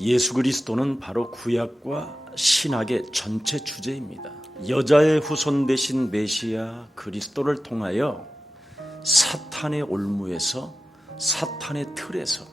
예수 그리스도는 바로 구약과 신학의 전체 주제입니다. 여자의 후손 되신 메시아 그리스도를 통하여 사탄의 올무에서 사탄의 틀에서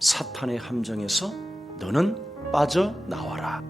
사탄의 함정에서 너는 빠져 나와라.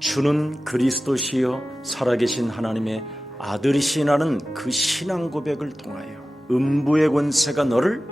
주는 그리스도시여 살아계신 하나님의 아들이시라는 그 신앙 고백을 통하여 음부의 권세가 너를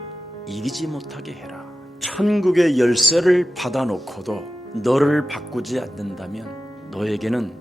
이기지 못하게 해라. 천국의 열쇠를 받아놓고도 너를 바꾸지 않는다면 너에게는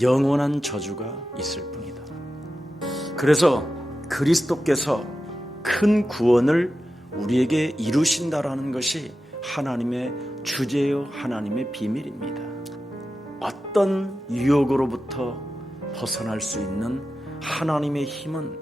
영원한 저주가 있을 뿐이다. 그래서 그리스도께서 큰 구원을 우리에게 이루신다라는 것이 하나님의 주제요 하나님의 비밀입니다. 어떤 유혹으로부터 벗어날 수 있는 하나님의 힘은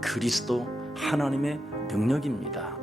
그리스도 하나님의 능력입니다.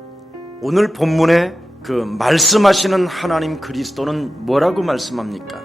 오늘 본문에 그 말씀하시는 하나님 그리스도는 뭐라고 말씀합니까?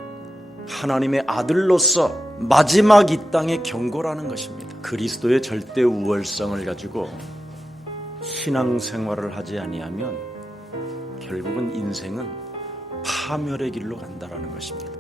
하나님의 아들로서 마지막 이 땅의 경고라는 것입니다. 그리스도의 절대 우월성을 가지고 신앙생활을 하지 아니하면 결국은 인생은 파멸의 길로 간다라는 것입니다.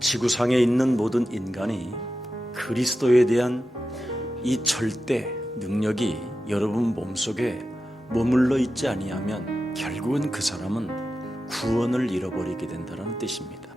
지구상에 있는 모든 인간이 그리스도에 대한 이 절대 능력이 여러분 몸속에 머물러 있지 아니하면 결국은 그 사람은 구원을 잃어버리게 된다는 뜻입니다.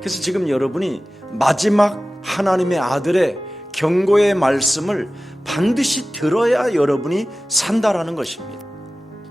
그래서 지금 여러분이 마지막 하나님의 아들의 경고의 말씀을 반드시 들어야 여러분이 산다라는 것입니다.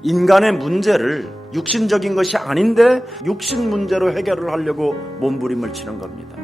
인간의 문제를 육신적인 것이 아닌데 육신 문제로 해결을 하려고 몸부림을 치는 겁니다.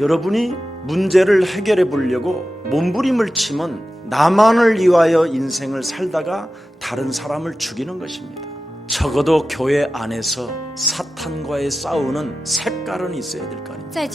여러분이 문제를 해결해 보려고 몸부림을 치면 나만을 위하여 인생을 살다가 다른 사람을 죽이는 것입니다. 적어도 교회 안에서 사탄과의 싸우는 색깔은 있어야 될 거 아닙니까? 在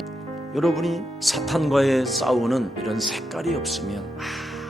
여러분이 사탄과의 싸우는 이런 색깔이 없으면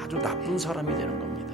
아주 나쁜 사람이 되는 겁니다.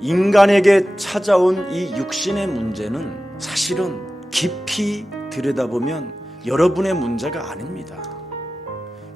인간에게 찾아온 이 육신의 문제는 사실은 깊이 들여다보면 여러분의 문제가 아닙니다.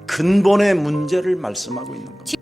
근본의 문제를 말씀하고 있는 겁니다.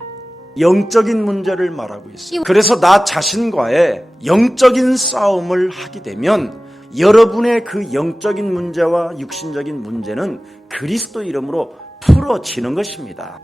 영적인 문제를 말하고 있어요. 그래서 나 자신과의 영적인 싸움을 하게 되면 여러분의 그 영적인 문제와 육신적인 문제는 그리스도 이름으로 풀어지는 것입니다.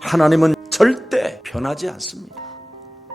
하나님은 절대 변하지 않습니다.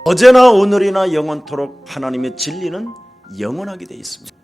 어제나 오늘이나 영원토록 하나님의 진리는 영원하게 되어 있습니다.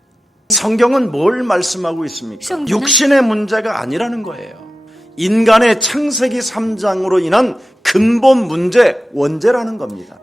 성경은 뭘 말씀하고 있습니까? 육신의 문제가 아니라는 거예요. 인간의 창세기 3장으로 인한 근본 문제, 원죄라는 겁니다.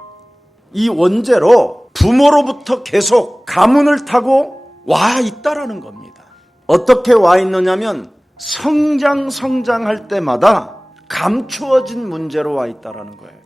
이 원죄로 부모로부터 계속 가문을 타고 와 있다라는 겁니다. 어떻게 와 있느냐면 성장 성장할 때마다 감추어진 문제로 와 있다라는 거예요.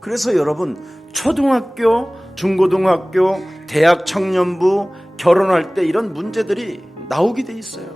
그래서 여러분 초등학교, 중고등학교, 대학 청년부 결혼할 때 이런 문제들이 나오게 돼 있어요.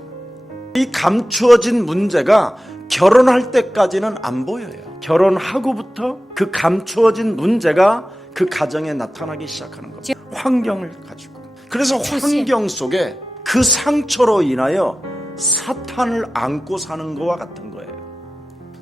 이 감추어진 문제가 결혼할 때까지는 안 보여요. 결혼하고부터 그 감추어진 문제가 그 가정에 나타나기 시작하는 겁니다. 환경을 가지고. 그래서 환경 속에 그 상처로 인하여 사탄을 안고 사는 것과 같은 거예요.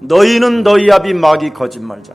너희는 너희 아비 마귀 거짓말자.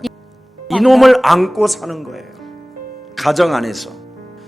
이놈을 안고 사는 거예요. 가정 안에서.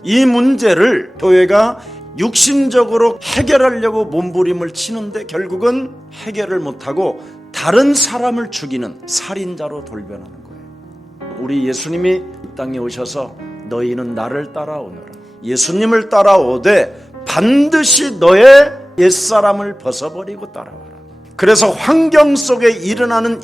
이 문제를 교회가 육신적으로 해결하려고 몸부림을 치는데 결국은 해결을 못하고 다른 사람을 죽이는 살인자로 돌변하는 거예요. 우리 예수님이 이 땅에 오셔서 너희는 나를 따라오너라. 예수님을 따라오되 반드시 너의 옛사람을 벗어버리고 따라와라. 그래서 환경 속에 일어나는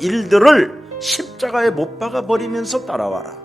일들을 십자가에 못 박아 버리면서 따라와라.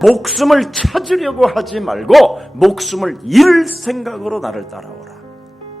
목숨을 찾으려고 하지 말고 목숨을 잃을 생각으로 나를 따라오라.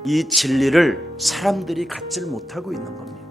이 진리를 사람들이 갖질 못하고 있는 겁니다.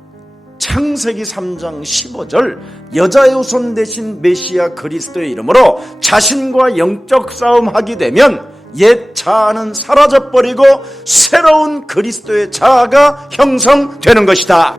창세기 3장 15절 여자의 후손 대신 메시아 그리스도의 이름으로 자신과 영적 싸움하게 되면 옛 자아는 사라져 버리고 새로운 그리스도의 자아가 형성되는 것이다.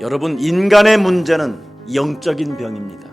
여러분 인간의 문제는 영적인 병입니다.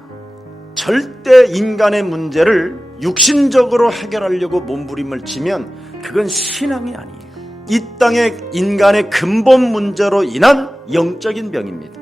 절대 인간의 문제를 육신적으로 해결하려고 몸부림을 치면 그건 신앙이 아니에요. 이 땅의 인간의 근본 문제로 인한 영적인 병입니다.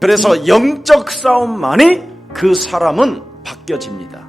그래서 영적 싸움만이 그 사람은 바뀌어집니다.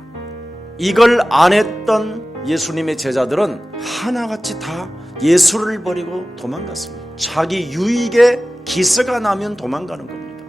이걸 안 했던 예수님의 제자들은 하나같이 다 예수를 버리고 도망갔습니다. 자기 유익에 기스가 나면 도망가는 겁니다.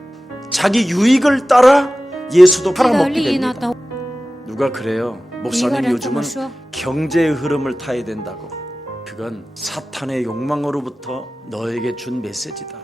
자기 유익을 따라 예수도 팔아먹게 됩니다. 누가 그래요? 목사님 요즘은 경제의 흐름을 타야 된다고. 그건 사탄의 욕망으로부터 너에게 준 메시지다.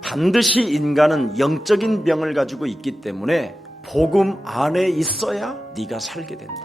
반드시 인간은 영적인 병을 가지고 있기 때문에 복음 안에 있어야 네가 살게 된다.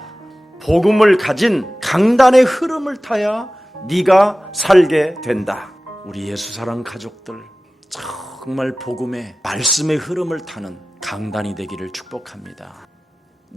복음을 가진 강단의 흐름을 타야 네가 살게 된다. 우리 예수 사랑 가족들 정말 복음의 말씀의 흐름을 타는 강단이 되기를 축복합니다.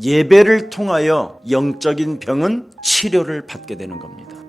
예배를 통하여 영적인 병은 치료를 받게 되는 겁니다.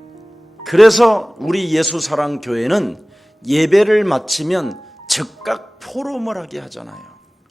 그래서 우리 예수 사랑 교회는 예배를 마치면 즉각 포럼을 하게 하잖아요.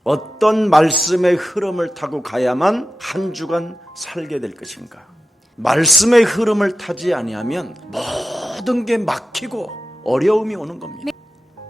어떤 말씀의 흐름을 타고 가야만 한 주간 살게 될 것인가? 말씀의 흐름을 타지 아니하면 모든 게 막히고 어려움이 오는 겁니다.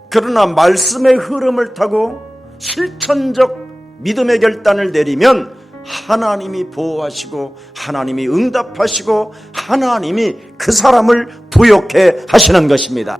그러나 말씀의 흐름을 타고 실천적 믿음의 결단을 내리면 하나님이 보호하시고 하나님이 응답하시고 하나님이 그 사람을 부욕해 하시는 것입니다.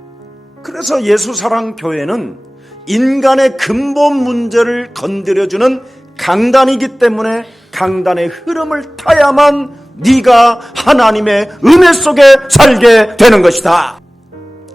그래서 예수 사랑 교회는 인간의 근본 문제를 건드려주는 강단이기 때문에 강단의 흐름을 타야만 네가 하나님의 은혜 속에 살게 되는 것이다.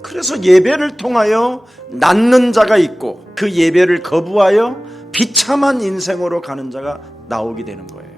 그래서 예배를 통하여 낫는 자가 있고 그 예배를 거부하여 비참한 인생으로 가는 자가 나오게 되는 거예요.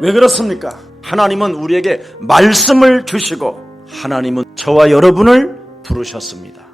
왜 그렇습니까? 하나님은 우리에게 말씀을 주시고 하나님은 저와 여러분을 부르셨습니다.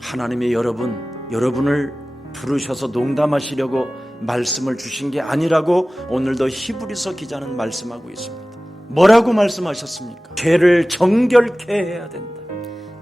하나님의 여러분, 여러분을 부르셔서 농담하시려고 말씀을 주신 게 아니라고 오늘도 히브리서 기자는 말씀하고 있습니다. 뭐라고 말씀하셨습니까? 죄를 정결케 해야 된다.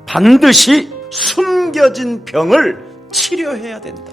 반드시 숨겨진 병을 치료해야 된다.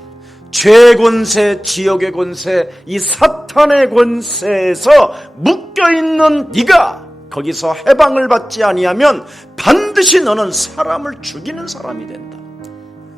죄의 권세, 지옥의 권세, 이 사탄의 권세에서 묶여 있는 네가 거기서 해방을 받지 아니하면 반드시 너는 사람을 죽이는 사람이 된다.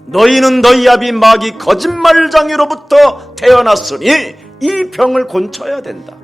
너희는 너희 아비 마귀 거짓말장애로부터 태어났으니 이 병을 곤쳐야 된다.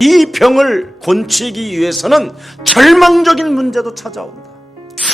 이 병을 곤치기 위해서는 절망적인 문제도 찾아온다.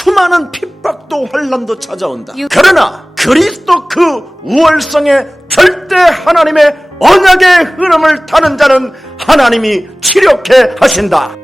수많은 핍박도 환란도 찾아온다. 그러나 그리스도 그 우월성에 절대 하나님의 언약의 흐름을 타는 자는 하나님이 치료케 하신다.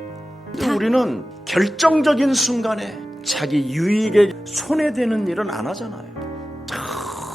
우리는 결정적인 순간에 자기 유익에 손해되는 일은 안 하잖아요.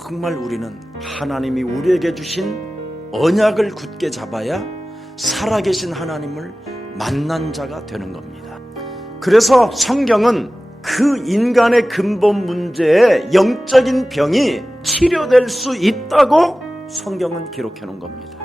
정말 우리는 하나님이 우리에게 주신 언약을 굳게 잡아야 살아계신 하나님을 만난 자가 되는 겁니다. 그래서 성경은 그 인간의 근본 문제에 영적인 병이 치료될 수 있다고 성경은 기록해 놓은 겁니다.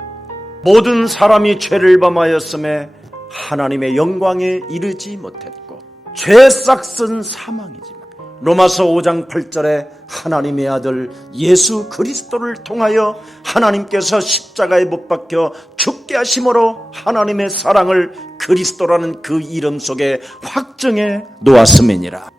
모든 사람이 죄를 범하였음에 하나님의 영광에 이르지 못했고 죄 싹슨 사망이지만 로마서 5장 8절에 하나님의 아들 예수 그리스도를 통하여 하나님께서 십자가에 못 박혀 죽게 하심으로 하나님의 사랑을 그리스도라는 그 이름 속에 확정해 놓았음이니라.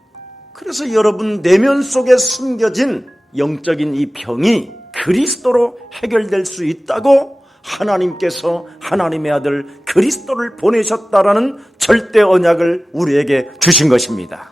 그래서 여러분 내면 속에 숨겨진 영적인 이 병이 그리스도로 해결될 수 있다고 하나님께서 하나님의 아들 그리스도를 보내셨다라는 절대 언약을 우리에게 주신 것입니다.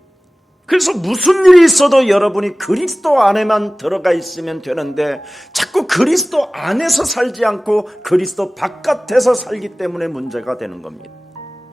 그래서 무슨 일이 있어도 여러분이 그리스도 안에만 들어가 있으면 되는데 자꾸 그리스도 안에서 살지 않고 그리스도 바깥에서 살기 때문에 문제가 되는 겁니다.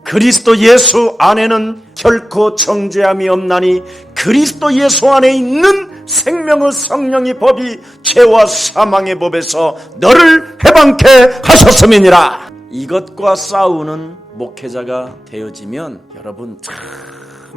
그리스도 예수 안에는 결코 정죄함이 없나니 그리스도 예수 안에 있는 생명의 성령의 법이 죄와 사망의 법에서 너를 해방케 하셨음이니라. 이것과 싸우는 목회자가 되어지면 여러분 참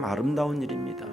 아름다운 일입니다.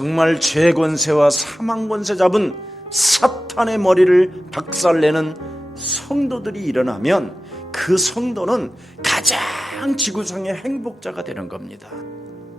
정말 죄 권세와 사망 권세 잡은 사탄의 머리를 박살내는 성도들이 일어나면 그 성도는 가장 지구상의 행복자가 되는 겁니다.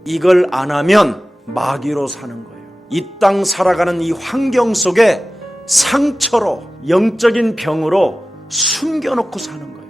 이걸 안 하면 마귀로 사는 거예요. 이 땅 살아가는 이 환경 속에 상처로 영적인 병으로 숨겨놓고 사는 거예요.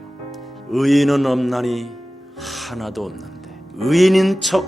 의인은 없나니 하나도 없는데 의인인 척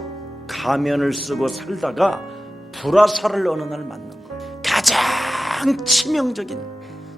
가면을 쓰고 살다가 불화살을 어느 날 맞는 거예요. 가장 치명적인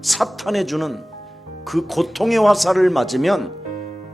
사탄에 주는 그 고통의 화살을 맞으면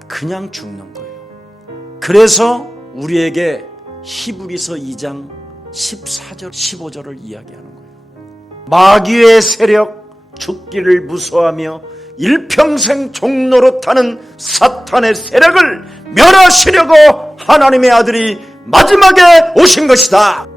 그냥 죽는 거예요. 그래서 우리에게 히브리서 2장 14절, 15절을 이야기하는 거예요. 마귀의 세력, 죽기를 무서워하며 일평생 종로로 타는 사탄의 세력을 멸하시려고 하나님의 아들이 마지막에 오신 것이다.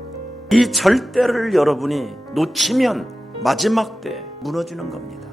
이 절대를 여러분이 놓치면 마지막 때 무너지는 겁니다.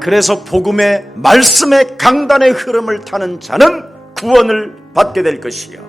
그래서 복음의 말씀의 강단의 흐름을 타는 자는 구원을 받게 될 것이요.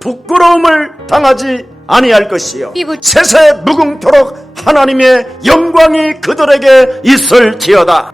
부끄러움을 당하지 아니할 것이요. 세세 무궁토록 하나님의 영광이 그들에게 있을지어다.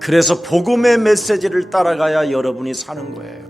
그래서 복음의 메시지를 따라가야 여러분이 사는 거예요.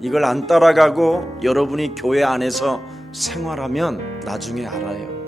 이걸 안 따라가고 여러분이 교회 안에서 생활하면 나중에 알아요.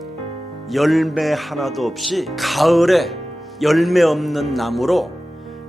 열매 하나도 없이 가을에 열매 없는 나무로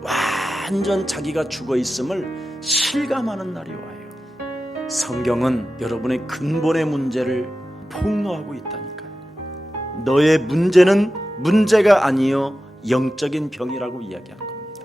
완전 자기가 죽어 있음을 실감하는 날이 와요. 성경은 여러분의 근본의 문제를 폭로하고 있다니까요. 너의 문제는 문제가 아니요 영적인 병이라고 이야기한 겁니다.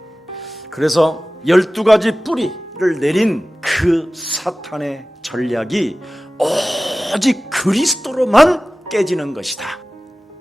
그래서 12가지 뿌리를 내린 그 사탄의 전략이 오직 그리스도로만 깨지는 것이다.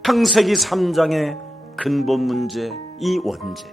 창세기 3장의 근본 문제 이 원죄.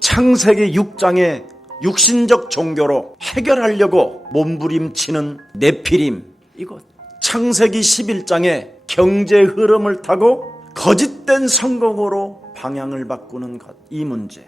창세기 6장의 육신적 종교로 해결하려고 몸부림치는 네피림 이것. 창세기 11장의 경제 흐름을 타고 거짓된 성공으로 방향을 바꾸는 것. 이 문제.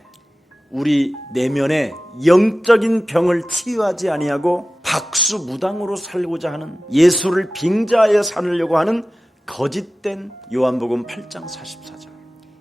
우리 내면의 영적인 병을 치유하지 아니하고 박수무당으로 살고자 하는 예수를 빙자하여 살려고 하는 거짓된 요한복음 8장 44절.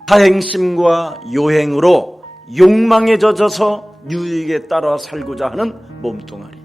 사행심과 요행으로 욕망에 젖어서 유익에 따라 살고자 하는 몸뚱아리.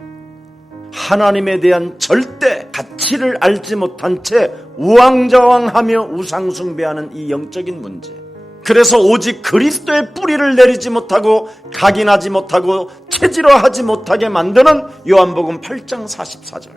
하나님에 대한 절대 가치를 알지 못한 채 우왕좌왕하며 우상숭배하는 이 영적인 문제. 그래서 오직 그리스도의 뿌리를 내리지 못하고 각인하지 못하고 체질화하지 못하게 만드는 요한복음 8장 44절.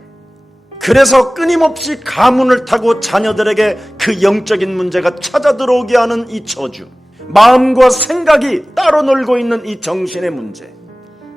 그래서 끊임없이 가문을 타고 자녀들에게 그 영적인 문제가 찾아 들어오게 하는 이 저주. 마음과 생각이 따로 놀고 있는 이 정신의 문제.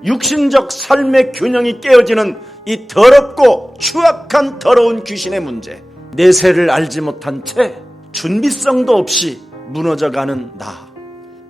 육신적 삶의 균형이 깨어지는 이 더럽고 추악한 더러운 귀신의 문제. 내세를 알지 못한 채 준비성도 없이 무너져가는 나.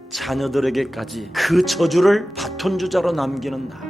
자녀들에게까지 그 저주를 바톤주자로 남기는 나.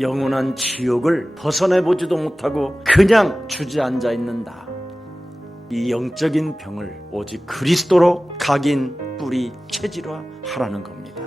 영원한 지옥을 벗어내보지도 못하고 그냥 주저앉아 있는 나. 이 영적인 병을 오직 그리스도로 각인 뿌리 체질화 하라는 겁니다.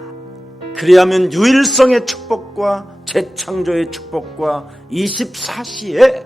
그리하면 유일성의 축복과 재창조의 축복과 24시에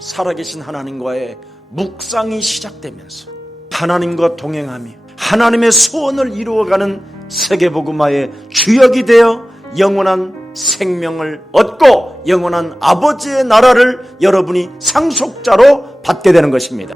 살아계신 하나님과의 묵상이 시작되면서 하나님과 동행하며 하나님의 소원을 이루어가는 세계복음화의 주역이 되어 영원한 생명을 얻고 영원한 아버지의 나라를 여러분이 상속자로 받게 되는 것입니다.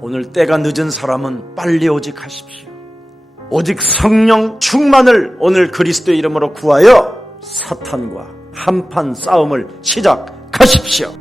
오늘 때가 늦은 사람은 빨리 오직 하십시오. 오직 성령 충만을 오늘 그리스도의 이름으로 구하여 사탄과 한판 싸움을 시작하십시오.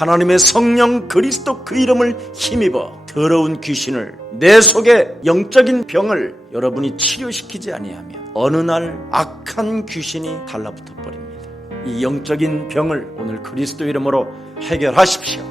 하나님의 성령 그리스도 그 이름을 힘입어 더러운 귀신을 내 속에 영적인 병을 여러분이 치료시키지 아니하면 어느 날 악한 귀신이 달라붙어 버립니다. 이 영적인 병을 오늘 그리스도 이름으로 해결하십시오.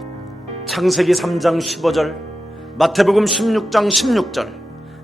창세기 3장 15절, 마태복음 16장 16절,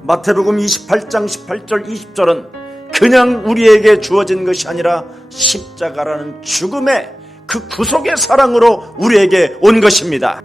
마태복음 28장 18절 20절은 그냥 우리에게 주어진 것이 아니라 십자가라는 죽음의 그 구속의 사랑으로 우리에게 온 것입니다.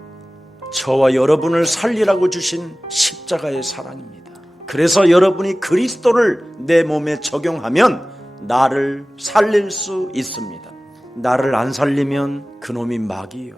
저와 여러분을 살리라고 주신 십자가의 사랑입니다. 그래서 여러분이 그리스도를 내 몸에 적용하면 나를 살릴 수 있습니다. 나를 안 살리면 그놈이 마귀요.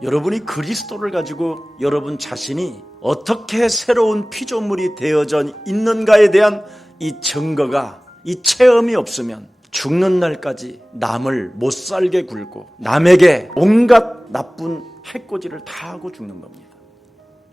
여러분이 그리스도를 가지고 여러분 자신이 어떻게 새로운 피조물이 되어져 있는가에 대한 이 증거가 이 체험이 없으면 죽는 날까지 남을 못 살게 굴고 남에게 온갖 나쁜 해코지를 다 하고 죽는 겁니다.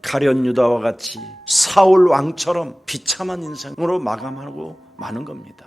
가련 유다와 같이 사울 왕처럼 비참한 인생으로 마감하고 마는 겁니다.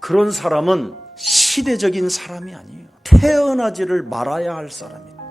그런 사람은 시대적인 사람이 아니에요. 태어나지를 말아야 할 사람입니다.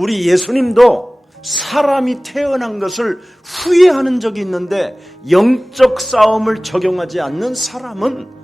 우리 예수님도 사람이 태어난 것을 후회하는 적이 있는데 영적 싸움을 적용하지 않는 사람은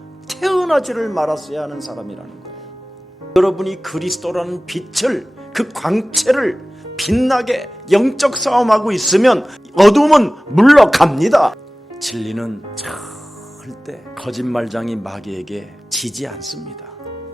태어나지를 말았어야 하는 사람이라는 거예요. 여러분이 그리스도라는 빛을 그 광채를 빛나게 영적 싸움하고 있으면 어둠은 물러갑니다. 진리는 절대 거짓말장이 마귀에게 지지 않습니다.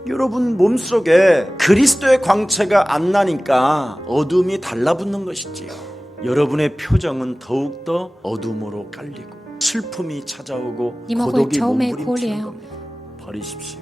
여러분 몸속에 그리스도의 광채가 안 나니까 어둠이 달라붙는 것이지요. 여러분의 표정은 더욱더 어둠으로 깔리고 슬픔이 찾아오고 고독이 몸부림치는 겁니다. 버리십시오.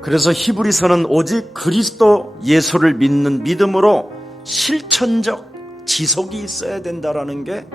그래서 히브리서는 오직 그리스도 예수를 믿는 믿음으로 실천적 지속이 있어야 된다라는 게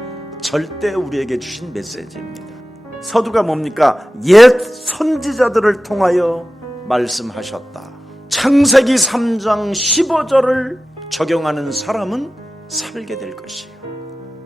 절대 우리에게 주신 메시지입니다. 서두가 뭡니까? 옛 선지자들을 통하여 말씀하셨다. 창세기 3장 15절을 적용하는 사람은 살게 될 것이에요.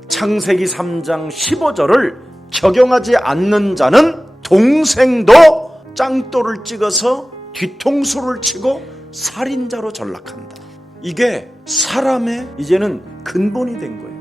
창세기 3장 15절을 적용하지 않는 자는 동생도 짱돌을 찍어서 뒤통수를 치고 살인자로 전락한다. 이게 사람의 이제는 근본이 된 거예요.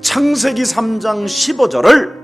창세기 3장 15절을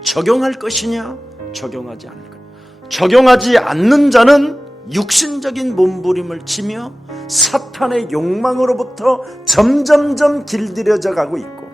적용할 것이냐, 적용하지 않을 것. 적용하지 않는 자는 육신적인 몸부림을 치며 사탄의 욕망으로부터 점점점 길들여져 가고 있고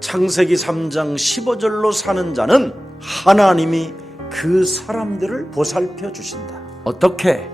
창세기 3장 15절로 사는 자는 하나님이 그 사람들을 보살펴 주신다. 어떻게?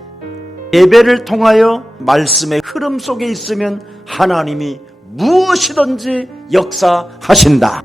예배를 통하여 말씀의 흐름 속에 있으면 하나님이 무엇이든지 역사하신다.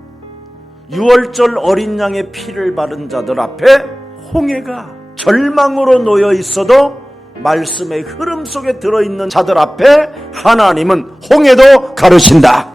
6월절 어린 양의 피를 바른 자들 앞에 홍해가 절망으로 놓여 있어도 말씀의 흐름 속에 들어있는 자들 앞에 하나님은 홍해도 가르신다.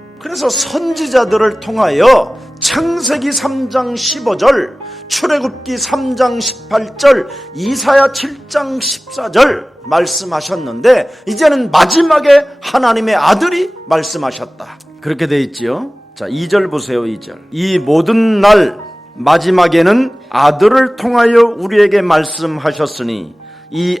그래서 선지자들을 통하여 창세기 3장 15절, 출애굽기 3장 18절, 이사야 7장 14절 말씀하셨는데 이제는 마지막에 하나님의 아들이 말씀하셨다. 그렇게 돼 있지요. 자, 2절 보세요. 2절. 이 모든 날 마지막에는 아들을 통하여 우리에게 말씀하셨으니 이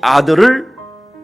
아들을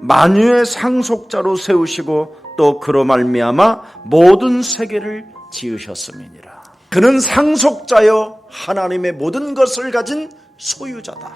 만유의 상속자로 세우시고 또 그로 말미암아 모든 세계를 지으셨음이니라. 그는 상속자여 하나님의 모든 것을 가진 소유자다.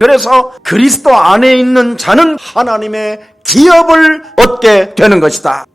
그래서 그리스도 안에 있는 자는 하나님의 기업을 얻게 되는 것이다.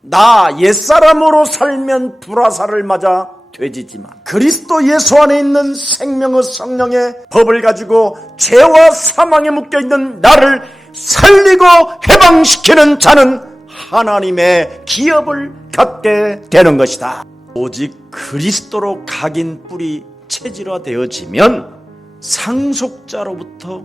나 옛사람으로 살면 불화살을 맞아 되지지만 그리스도 예수 안에 있는 생명의 성령의 법을 가지고 죄와 사망에 묶여 있는 나를 살리고 해방시키는 자는 하나님의 기업을 갖게 되는 것이다. 오직 그리스도로 각인 뿌리 체질화 되어지면 상속자로부터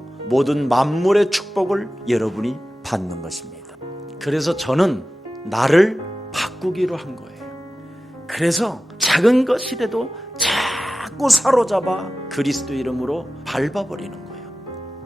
모든 만물의 축복을 여러분이 받는 것입니다. 그래서 저는 나를 바꾸기로 한 거예요. 그래서 작은 것이라도 자꾸 사로잡아 그리스도 이름으로 밟아버리는 거예요.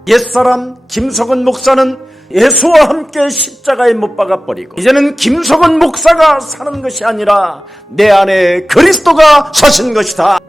옛사람 김석은 목사는 예수와 함께 십자가에 못 박아 버리고 이제는 김석은 목사가 사는 것이 아니라 내 안에 그리스도가 사신 것이다.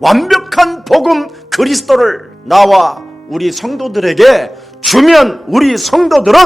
완벽한 복음 그리스도를 나와 우리 성도들에게 주면 우리 성도들은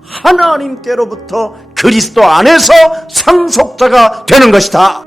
하나님께로부터 그리스도 안에서 상속자가 되는 것이다.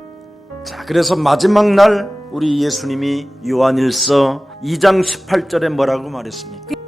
자, 그래서 마지막 날 우리 예수님이 요한일서 2장 18절에 뭐라고 말했습니까?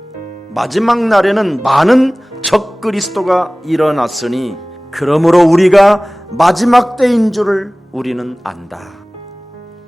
마지막 날에는 많은 적 그리스도가 일어났으니 그러므로 우리가 마지막 때인 줄을 우리는 안다.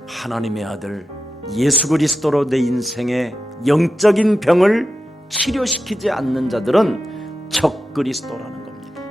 하나님의 아들 예수 그리스도로 내 인생의 영적인 병을 치료시키지 않는 자들은 적 그리스도라는 겁니다.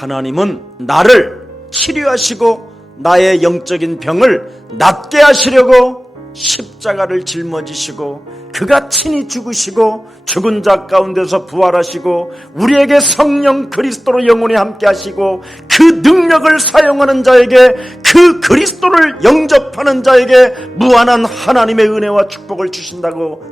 하나님은 나를 치료하시고 나의 영적인 병을 낫게 하시려고 십자가를 짊어지시고 그가 친히 죽으시고 죽은 자 가운데서 부활하시고 우리에게 성령 그리스도로 영원히 함께 하시고 그 능력을 사용하는 자에게 그 그리스도를 영접하는 자에게 무한한 하나님의 은혜와 축복을 주신다고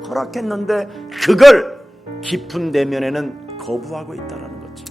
허락했는데 그걸 깊은 내면에는 거부하고 있다는 거지.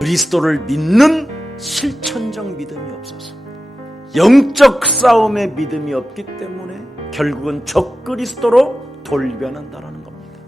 그리스도를 믿는 실천적 믿음이 없어서 영적 싸움의 믿음이 없기 때문에 결국은 적 그리스도로 돌변한다라는 겁니다.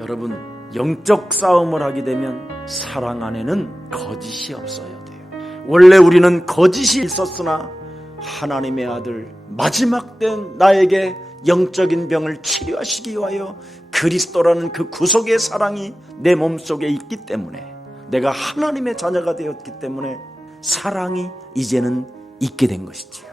여러분 영적 싸움을 하게 되면 사랑 안에는 거짓이 없어야 돼요. 원래 우리는 거짓이 있었으나 하나님의 아들 마지막 때 나에게 영적인 병을 치료하시기 위하여 그리스도라는 그 구속의 사랑이 내 몸속에 있기 때문에 내가 하나님의 자녀가 되었기 때문에 사랑이 이제는 있게 된 것이지요.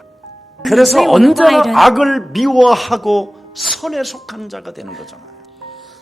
그래서 네, 언제나 악을 미워하고 선에 속한 자가 되는 거잖아요.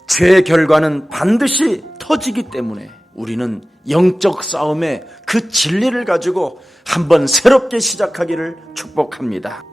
죄의 결과는 반드시 터지기 때문에 우리는 영적 싸움에 그 진리를 가지고 한번 새롭게 시작하기를 축복합니다.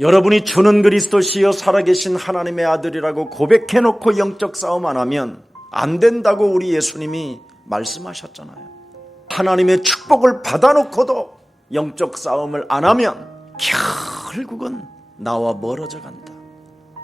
여러분이 주는 그리스도시여 살아계신 하나님의 아들이라고 고백해놓고 영적 싸움 안 하면 안 된다고 우리 예수님이 말씀하셨잖아요. 하나님의 축복을 받아놓고도 영적 싸움을 안 하면 결국은 나와 멀어져 간다.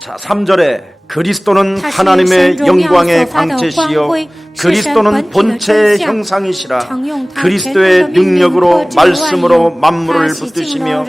자, 3절에 그리스도는 하나님의 영광의 광채시요. 그리스도는 본체의 형상이시라. 그리스도의 능력으로 말씀으로 만물을 붙드시며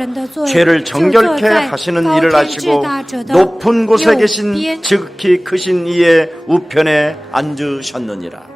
죄를 정결케 하시는 일을 하시고 높은 곳에 계신 즉히 크신 이의 우편에 앉으셨느니라.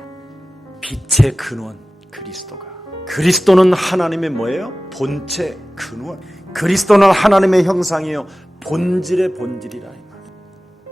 빛의 근원 그리스도가. 그리스도는 하나님의 뭐예요? 본체 근원 그리스도는 하나님의 형상이요 본질의 본질이라.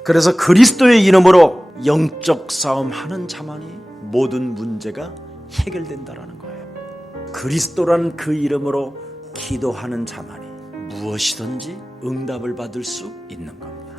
그래서 그리스도의 이름으로 영적 싸움 하는 자만이 모든 문제가 해결된다라는 거예요. 그리스도라는 그 이름으로 기도하는 자만이 무엇이든지 응답을 받을 수 있는 겁니다.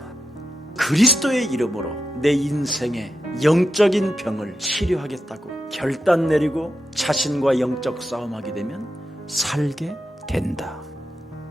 그리스도의 이름으로 내 인생의 영적인 병을 치료하겠다고 결단 내리고 자신과 영적 싸움하게 되면 살게 된다.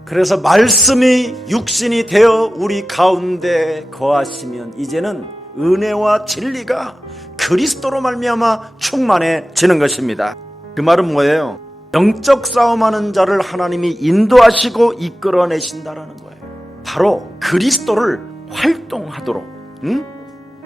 그래서 말씀이 육신이 되어 우리 가운데 거하시면 이제는 은혜와 진리가 그리스도로 말미암아 충만해지는 것입니다. 그 말은 뭐예요? 영적 싸움하는 자를 하나님이 인도하시고 이끌어내신다라는 거예요. 바로 그리스도를 활동하도록 응?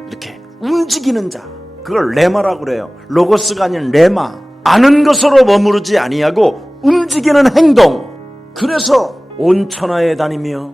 이렇게 움직이는 자 그걸 레마라고 그래요. 로고스가 아닌 레마 아는 것으로 머무르지 아니하고 움직이는 행동 그래서 온 천하에 다니며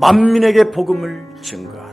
만민에게 복음을 증거하라.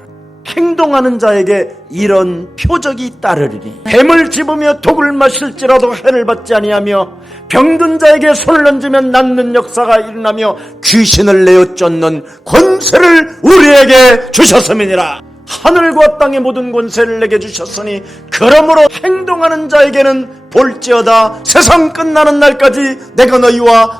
행동하는 자에게 이런 표적이 따르리니 뱀을 집으며 독을 마실지라도 해를 받지 아니하며 병든 자에게 손을 얹으면 낫는 역사가 일어나며 귀신을 내어 쫓는 권세를 우리에게 주셨음이니라 하늘과 땅의 모든 권세를 내게 주셨으니 그러므로 행동하는 자에게는 볼지어다 세상 끝나는 날까지 내가 너희와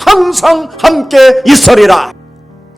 항상 함께 있으리라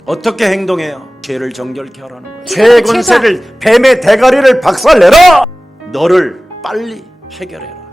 어떻게 행동해요? 죄를 정결케 하라는 거예요. 죄의 권세를 뱀의 대가리를 박살내라. 너를 빨리 해결해라.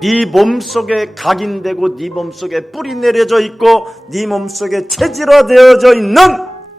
네 몸속에 각인되고 네 몸속에 뿌리 내려져 있고 네 몸속에 체질화되어져 있는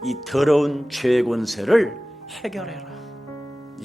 이 더러운 죄의 권세를 해결해라.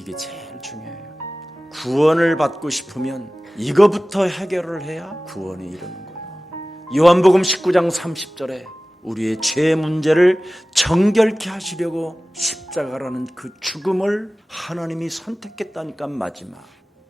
이게 제일 중요해요. 구원을 받고 싶으면 이거부터 해결을 해야 구원이 이르는 거예요. 요한복음 19장 30절에 우리의 죄 문제를 정결케 하시려고 십자가라는 그 죽음을 하나님이 선택했다니까 마지막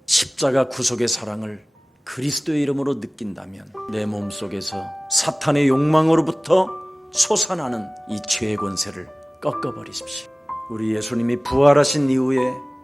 십자가 구속의 사랑을 그리스도의 이름으로 느낀다면 내 몸속에서 사탄의 욕망으로부터 솟아나는 이 죄의 권세를 꺾어버리십시오. 우리 예수님이 부활하신 이후에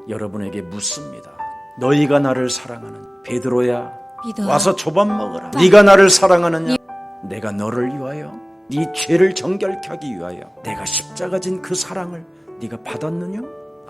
여러분에게 묻습니다. 너희가 나를 사랑하는 베드로야彼得 와서 조밥 먹어라. 네가 나를 사랑하느냐? 내가 너를 위하여 네 죄를 정결케 하기 위하여 내가 십자가 진 그 사랑을 네가 받았느냐?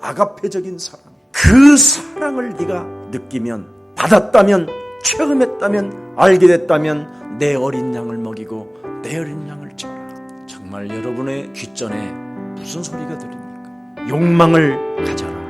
아가페적인 사랑. 그 사랑을 네가 느끼면 받았다면 체험했다면 알게 됐다면 내 어린 양을 먹이고 내 어린 양을 쳐라. 정말 여러분의 귓전에 무슨 소리가 들립니까? 욕망을 가져라.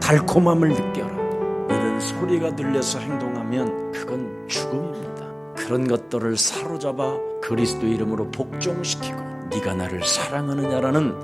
달콤함을 느껴라. 이런 소리가 들려서 행동하면 그건 죽음입니다. 그런 것들을 사로잡아 그리스도 이름으로 복종시키고 네가 나를 사랑하느냐라는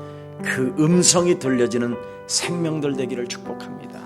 그 음성이 들려지는 생명들 되기를 축복합니다.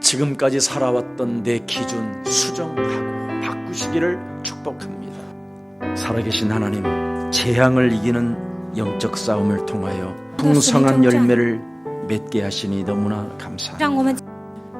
지금까지 살아왔던 내 기준 수정하고 바꾸시기를 축복합니다. 살아계신 하나님, 재앙을 이기는 영적 싸움을 통하여 풍성한 열매를 맺게 하시니 너무나 감사합니다.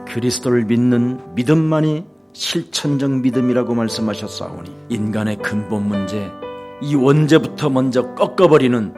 그리스도를 믿는 믿음만이 실천적 믿음이라고 말씀하셨사오니 인간의 근본 문제 이 원죄부터 먼저 꺾어버리는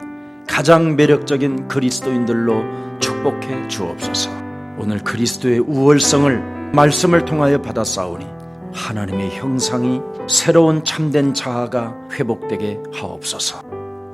가장 매력적인 그리스도인들로 축복해 주옵소서. 오늘 그리스도의 우월성을 말씀을 통하여 받았사오니 하나님의 형상이 새로운 참된 자아가 회복되게 하옵소서.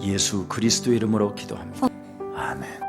예수 그리스도 이름으로 기도합니다. 어. 아멘.